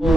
Good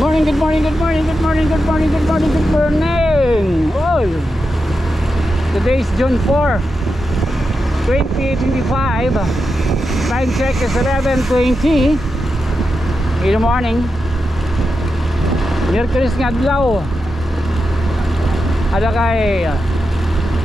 morning, good morning, good morning, good morning, good morning, good morning, good morning. Oy. Today is June 4, 2025. Time check is 11:20 in the morning. Merkulis nga adlaw. Ada kay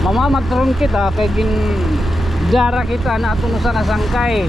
mamamatron kita kay gin dara kita na ato sa nasangkay.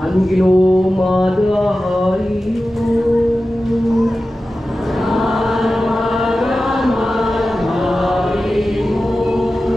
Ang ginumadahayo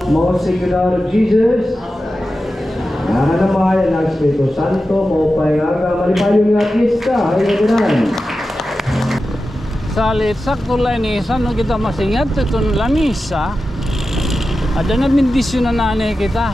Most Sacred Heart of Jesus. Nananamayan ang Espiritu Santo Maupay aga malipayo nga pista Ay naganan Salit sakto lang ni sano kita masingat itong lamisa. Ada na bendisyon na nanay kita.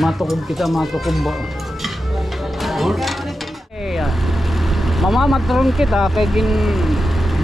Matukog kita, matukog ba? Eh, ah, mamamatron kita kay gin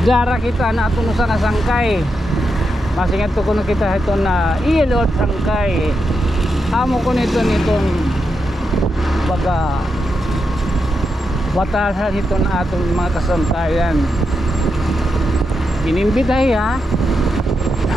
dara kita na ato sa nasangkay. Masingat to kuno kita ito na ilot sangkay. Amo ko nito nitong baga batasan ito na atong mga kasantayan. Inimbitay ha.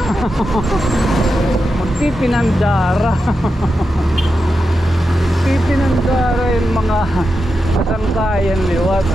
Magpipinandara. Magpipinandara yung mga kasangkayan liwat.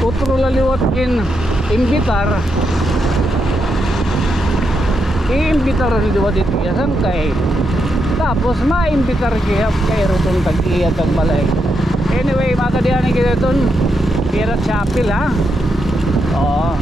Utro la liwat kin imbitar. Iimbitar ang liwat ito kasangkay. Tapos maimbitar kaya kay rutong tag-iya tag balay. Anyway, mga kadiyan kita ito. Pirat Chapel ha. Oo.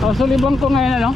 Oh, sulibang ko ngayon ano?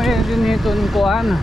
Yun din ito ng kuhan.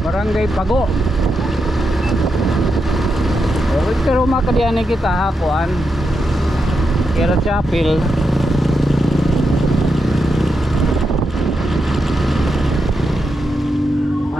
Barangay Pago. Okay, pero makadiyan kita ha, kuhan. Kira Chapel.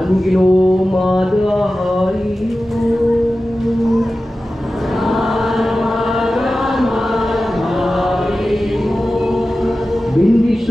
Ang ginumadahayo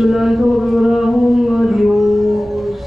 Bendisyonan ko karahong nga Diyos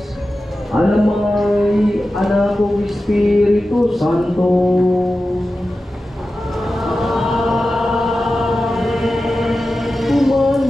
Alamay anak ko Espiritu Santo.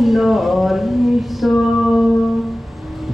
Umanalisa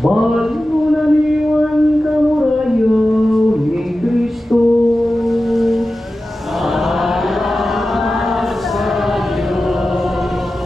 Balunaniwan kamurayaw ni Kristo.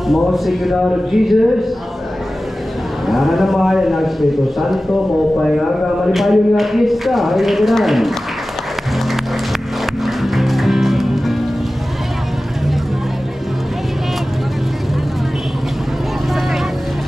Most Sacred Jesus Nananamayan ang Espiritu Santo Maupay aga malipayo nga pista Ay naganan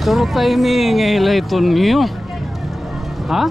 Turo tayo may ngaylay ito niyo. Ha?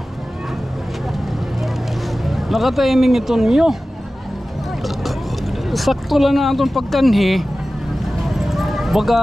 Nakatiming ito niyo. Sakto lang na itong pagkanhi. Baga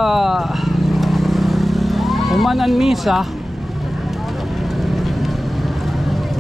umanan misa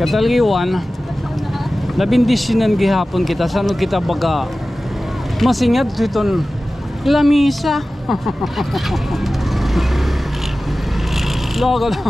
kataliwan nabindisyonan gihapon kita sano kita baga masingad iton lamisa Laga na.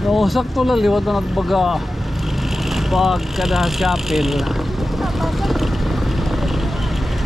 No, sakto lang liwat na baga pag kada chapel.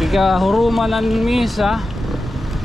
Ika huruman ang misa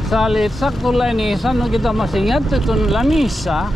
salit sakto lang ni sano kita masingat itong lamisa.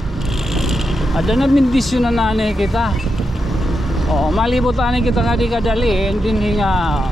Ada na bendisyon na nanay kita. Oh, malibutan kita nga di kadali din nga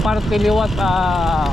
parte liwat ah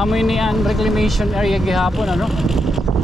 amoy ni an reclamation area gihapon ano?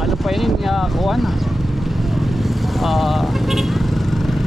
Ano pa yun nga kuwan ah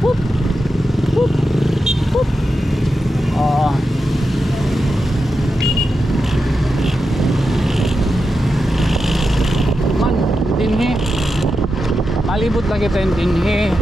whoop whoop whoop ah man dinhi malibot na kita dinhi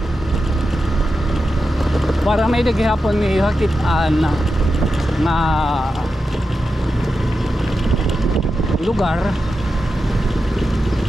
para may naghihapon ni hakitaan na lugar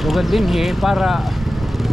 lugar din he para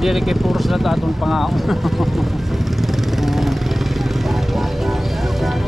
dili kay puros na tatong pangaon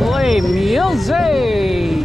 Uy, music!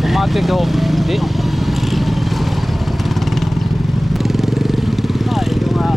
Pumatik ako. Di. Ay, yung uh,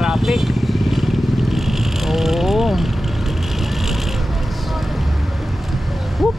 ma-traffic. Oo. Whoop.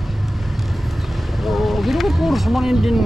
Oo, ginugit puros man yun din.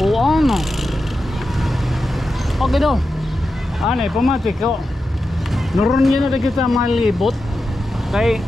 Oo, ano. Okay daw. Eh, pumatik ko. Nuron niya na kita malibot. Kay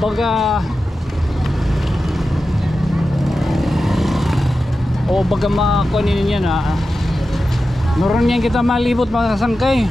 baga o baga makunin niya na meron niyan kita malibot mga sangkay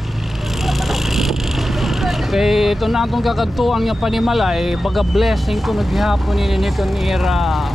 kay ito na itong kakadtuan nga panimala eh baga blessing ko naghihapon ni nito ni era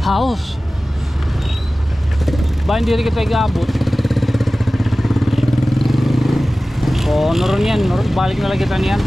house. Ba hindi rin kita igabot? O meron yan. Meron- balik na lang kita niyan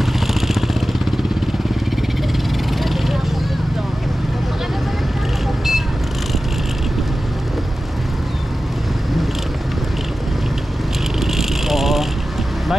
Oo.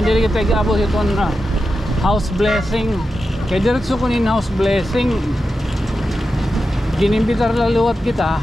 Rin kita igabot ito na house blessing. Kaya diretso ko nin house blessing. Ginimbitar laluwat kita.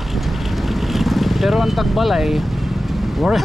Pero ang tagbalay, war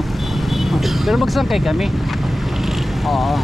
Pero magsangkay kami. Oo.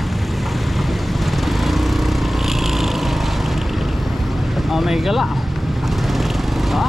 Oh, may gala. Ha?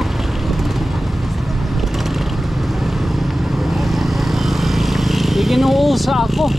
Iginuusa ako.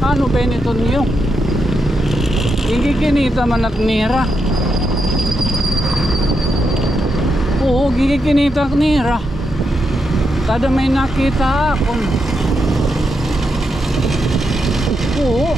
Ano Benetton niyo? Hindi kinita man at nira. Oo, gigikinita at nira. Kada may nakita ako. Oo.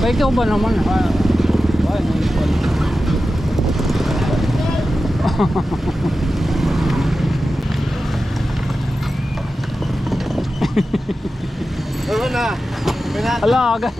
Kaya ikaw ba naman? Ah, may ipon. Oo na. Ala, aga.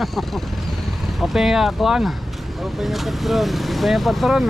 Ope nga, kuhan. open yung patron. Ope nga patron.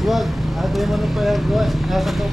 Swag. Ato yung manong pa yung gawa. Nasa to.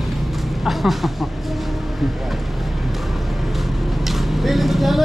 Pili mo dyan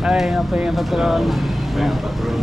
Ay, ope nga patron. Patron.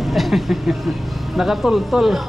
Nakatultol.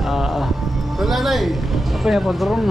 Ah, Wala na eh. ope nga patron.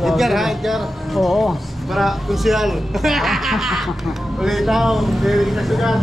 Edgar ha, Edgar. Oo. Para konsyal. Ulit tao. Pili ka sugat.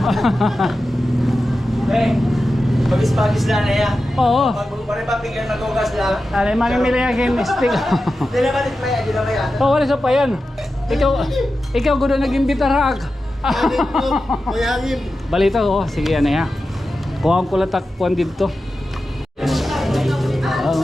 Eh, pagis-pagis lang na yan. Oo. Pag pare pa pigyan nagugas lang. Alay, manimili nga kayo stick. Di naman ito pa yan, di naman yan. Oo, wala sa pa yan. Ikaw, ikaw gusto nag-imbita rag. Hangin mo. May hangin. Balita ko, sige ano ya. Kuha ko lang takpuan dito. Oh.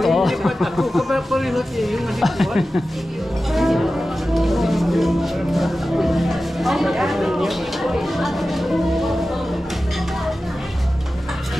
Oo.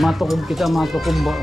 Matukob kita, matukob ba?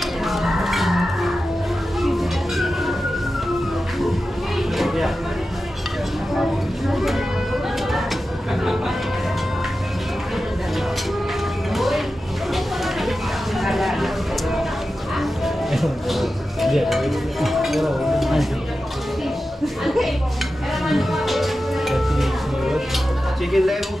Chicken level.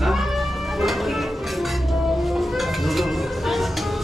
Ha?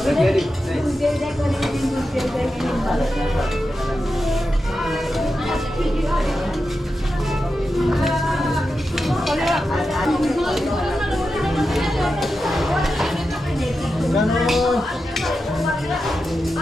Ready? Nice. Gano'n.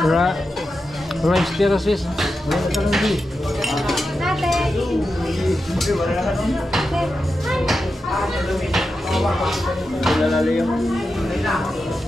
Ra rice terraces. Lalalo yung...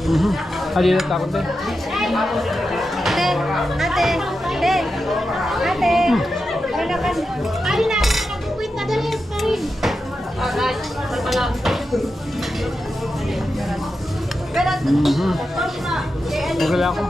Mhm. Ah, di na takot eh. Ate, ate, ate, ate, wala ka. Ay na, nag-quit na dali pa rin. Pero, Mhm. Okay ako.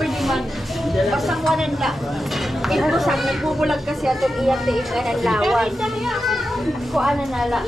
pwede man. Basta kuwanan la. Ito sa nagbubulag kasi atong iyang tiim ka ng lawan. Kuanan na la.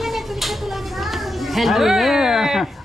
Hello!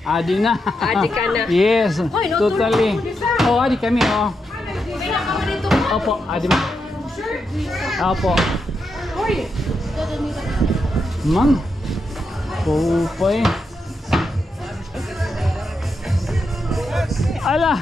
Adi na. Adi ka na. Yes, Hoy, no, totally. mo, Oh, adi kami, oh. Opo, adi mo. Opo. Mang. Pupay. Ala.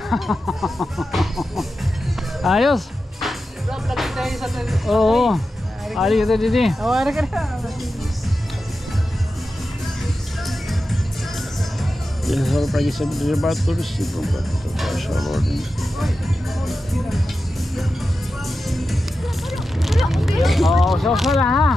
Ayos. Oo. Ali kita didi. Oh, ada ka na. Yazar pagi sebenarnya batu di situ batu. Masya Allah. Oh, usa lah ha.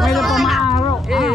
Kami na pamaaro.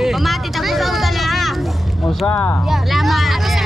Pamati tayo sa ha. Usa. Salamat.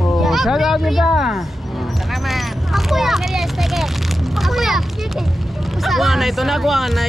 Oh, sada kita. Salamat. Ako ya. Ako ya. Kuha na ito na, kuha na.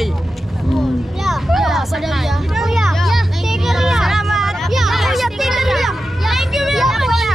Hmm. Ya. Ya. Salaya. Ako ya. Ya. Tiger ya. Salamat. Ya. Ako ya. Tiger ya. Thank you. Ya. Ako ya.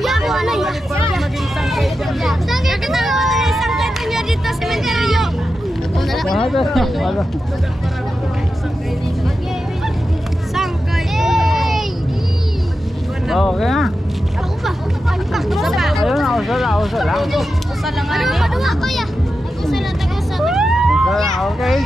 Ya. Ako na ya. Para maging sangkay dyan. Sangkay kita mo na yung sangkay niya dito sa sementeryo. Ada. Ada. Sangkay. Okay usa lang, usa lang. Usa lang nga ni. Padunga ko ya. Usa lang taga sa. Usa okay.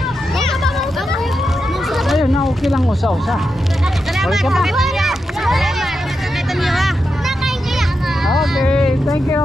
Ayun na, okay lang usa, usa. Salamat. ka pa. Salamat. Nakain kaya. Okay, thank you.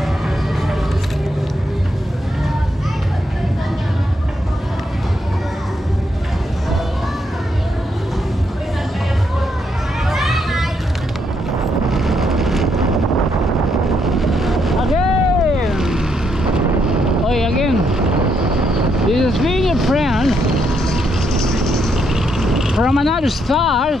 Another star.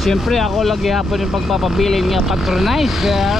Siyempre ako lagi hapon yung pagpapabili niya patronizer.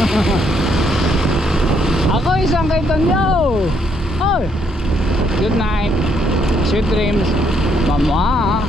ako isang kaitanyo. Oh. Good night. Sweet dreams. Mama.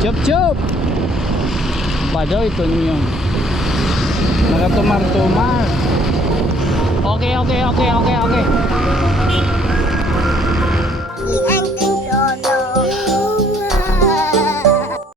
Chup chup. Badoy ito niyo. Nagatumar-tumar. Okay, okay, okay, okay, okay.